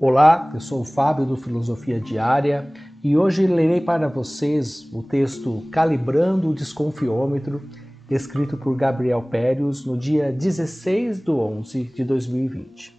Olá, eu sou o Fábio do Filosofia Diária e hoje lerei para vocês o texto Calibrando o Desconfiômetro, escrito por Gabriel Périos no dia 16 de 11 de 2020.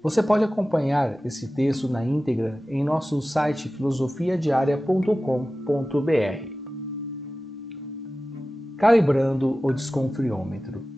Você pode acompanhar esse texto na íntegra em nosso site filosofiadiaria.com.br. Calibrando o Desconfiômetro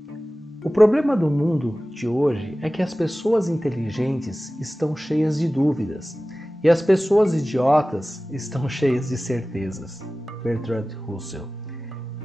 o problema do mundo de hoje é que as pessoas inteligentes estão cheias de dúvidas e as pessoas idiotas estão cheias de certezas. Bertrand Russell.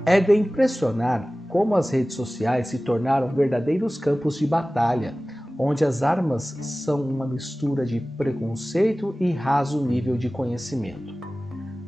É de impressionar como as redes sociais se tornaram verdadeiros campos de batalha, onde as armas são uma mistura de preconceito e raso nível de conhecimento.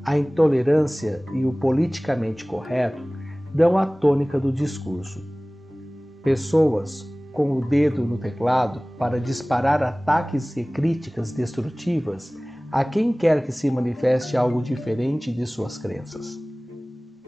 A intolerância e o politicamente correto dão a tônica do discurso Pessoas com o dedo no teclado para disparar ataques e críticas destrutivas a quem quer que se manifeste algo diferente de suas crenças.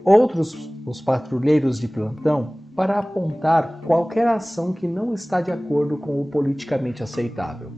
Outros, os patrulheiros de plantão, para apontar qualquer ação que não está de acordo com o politicamente aceitável,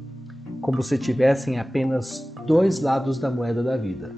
como se tivessem apenas dois lados da moeda da vida: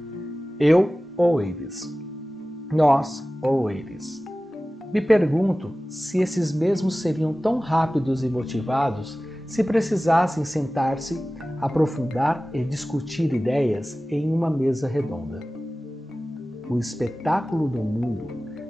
eu ou eles, nós ou eles. Me pergunto se esses mesmos seriam tão rápidos e motivados se precisassem sentar-se, aprofundar e discutir ideias em uma mesa redonda. O espetáculo do mundo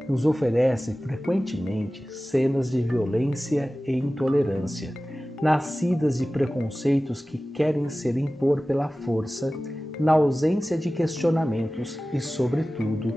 nos oferece frequentemente cenas de violência e intolerância, nascidas de preconceitos que querem ser impor pela força, na ausência de questionamentos e, sobretudo,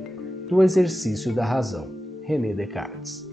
do exercício da razão. René Descartes.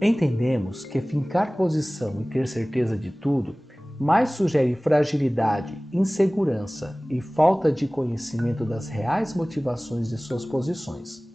Entendemos que fincar posição e ter certeza de tudo mais sugere fragilidade, insegurança e falta de conhecimento das reais motivações de suas posições.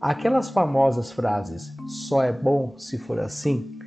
Aquelas famosas frases só é bom se for assim,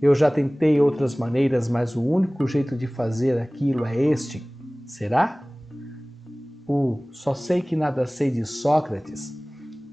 eu já tentei outras maneiras, mas o único jeito de fazer aquilo é este, será? O só sei que nada sei de Sócrates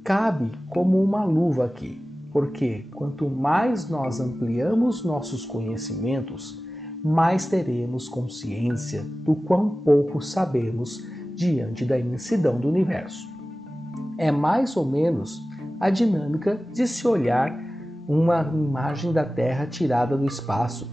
cabe como uma luva aqui, porque quanto mais nós ampliamos nossos conhecimentos, mais teremos consciência do quão pouco sabemos diante da imensidão do universo. É mais ou menos a dinâmica de se olhar uma imagem da Terra tirada do espaço.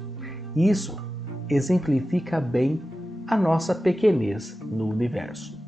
Isso exemplifica bem a nossa pequenez no universo.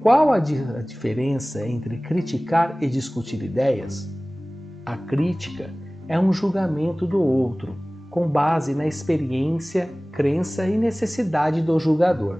Qual a, a diferença entre criticar e discutir ideias? A crítica é um julgamento do outro, com base na experiência, crença e necessidade do julgador.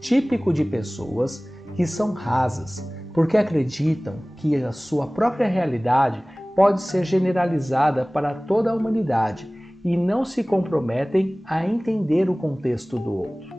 Típico de pessoas que são rasas, porque acreditam que a sua própria realidade pode ser generalizada para toda a humanidade e não se comprometem a entender o contexto do outro.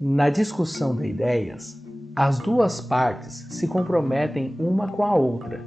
Na discussão de ideias, as duas partes se comprometem uma com a outra.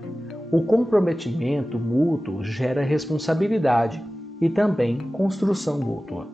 O comprometimento mútuo gera responsabilidade e também construção mútua.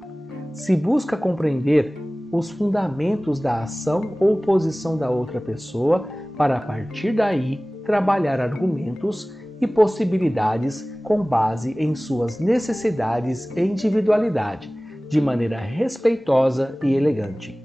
Se busca compreender os fundamentos da ação ou posição da outra pessoa para a partir daí trabalhar argumentos e possibilidades com base em suas necessidades e individualidade, de maneira respeitosa e elegante.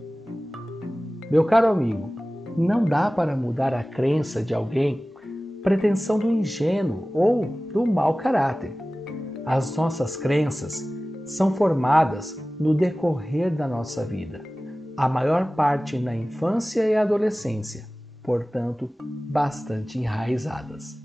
Meu caro amigo, não dá para mudar a crença de alguém, pretensão do ingênuo ou do mau caráter. As nossas crenças são formadas no decorrer da nossa vida, a maior parte na infância e adolescência, portanto, bastante enraizadas.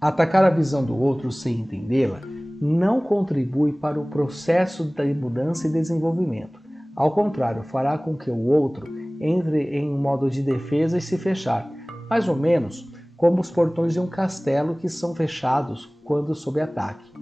Atacar a visão do outro sem entendê-la não contribui para o processo de mudança e desenvolvimento. Ao contrário, fará com que o outro entre em um modo de defesa e se fechar, mais ou menos como os portões de um castelo que são fechados quando sob ataque.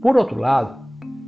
Por outro lado,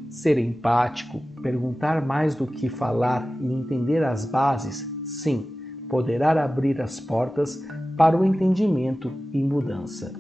ser empático, perguntar mais do que falar e entender as bases, sim, poderá abrir as portas para o entendimento e mudança.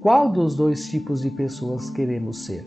Qual dos dois tipos de pessoas queremos ser?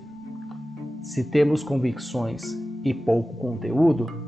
Se temos convicções e pouco conteúdo,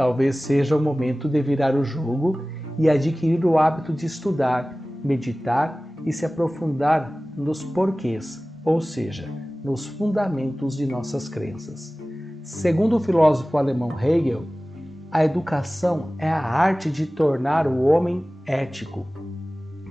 Talvez seja o momento de virar o jogo e adquirir o hábito de estudar, meditar e se aprofundar nos porquês, ou seja, nos fundamentos de nossas crenças. Segundo o filósofo alemão Hegel, A educação é a arte de tornar o homem ético.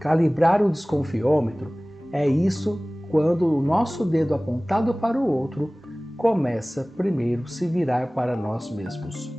Calibrar o desconfiômetro é isso quando o nosso dedo apontado para o outro começa primeiro se virar para nós mesmos.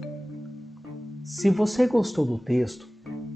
Se você gostou do texto,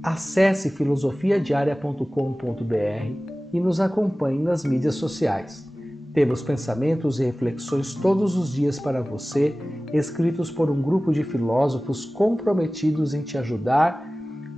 acesse filosofiadiaria.com.br e nos acompanhe nas mídias sociais. Temos pensamentos e reflexões todos os dias para você, escritos por um grupo de filósofos comprometidos em te ajudar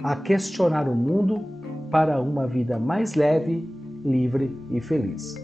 a questionar o mundo para uma vida mais leve, livre e feliz.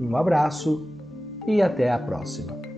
Um abraço e até a próxima!